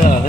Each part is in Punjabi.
God.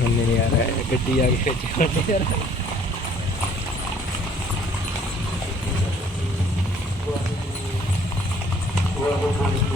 ਨਹੀਂ ਯਾਰ ਗੱਡੀ ਆ ਕੇ ਖਿੱਚ ਯਾਰ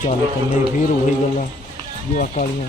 ਚੱਲ ਕੰਨੇ ਫੇਰ ਉਹੀ ਗੱਲਾਂ, ਜਵਾਕਾਂ ਵਾਲੀਆਂ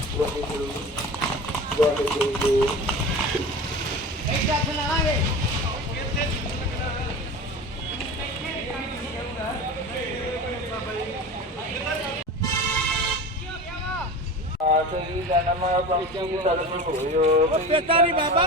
पेतारी बाबा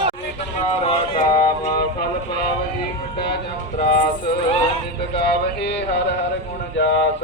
हर हर गुण जास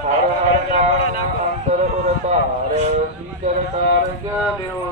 हर हर अंतर उरतार स्वीकार कार्य देव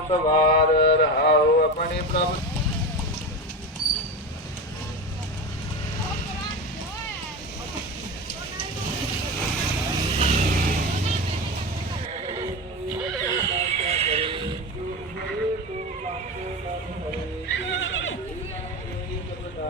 अपने प्रभु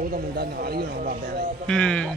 ਉਹ ਤਾਂ ਮੁੰਡਾ ਨਾਲ ਹੀ ਹੋਣਾ ਬਾਬਿਆਂ ਦਾ ਹੂੰ।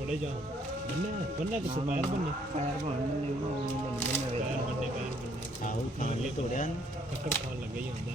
ਬੜੇ ਜਾ ਬੰਨੇ ਬੰਨੇ ਕਿਸ ਪੈਰ ਬੰਨੇ? ਪੈਰ ਬੰਨੇ ਉਹ ਬੰਨੇ ਪੈਰ ਬੰਨੇ ਪੈਰ ਬੰਨੇ। ਆਹੋ ਤਾਂ ਇਹ ਤੋੜਿਆ ਕੱਕੜ ਖਾਣ ਲੱਗਾ ਹੀ ਹੁੰਦਾ।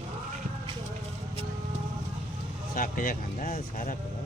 ਸੱਕ ਜਾ ਖਾਂਦਾ ਸਾਰਾ ਪਤਾ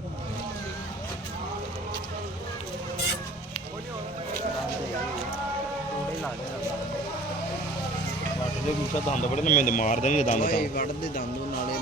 ਵੱਟਦੇ ਗੁੱਸਾ ਦੰਦ ਬੜੇ ਨੇ ਮੈਨੂੰ ਮਾਰ ਦੇਣਗੇ ਦੰਦ ਓਏ, ਵੜਦੇ ਦੰਦ ਨਾਲੇ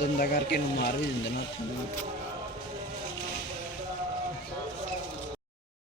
ਦੰਦਾ ਕਰਕੇ ਇਹਨੂੰ ਮਾਰ ਵੀ ਦਿੰਦੇ ਨੇ ਹੱਥਾਂ ਨਾਲ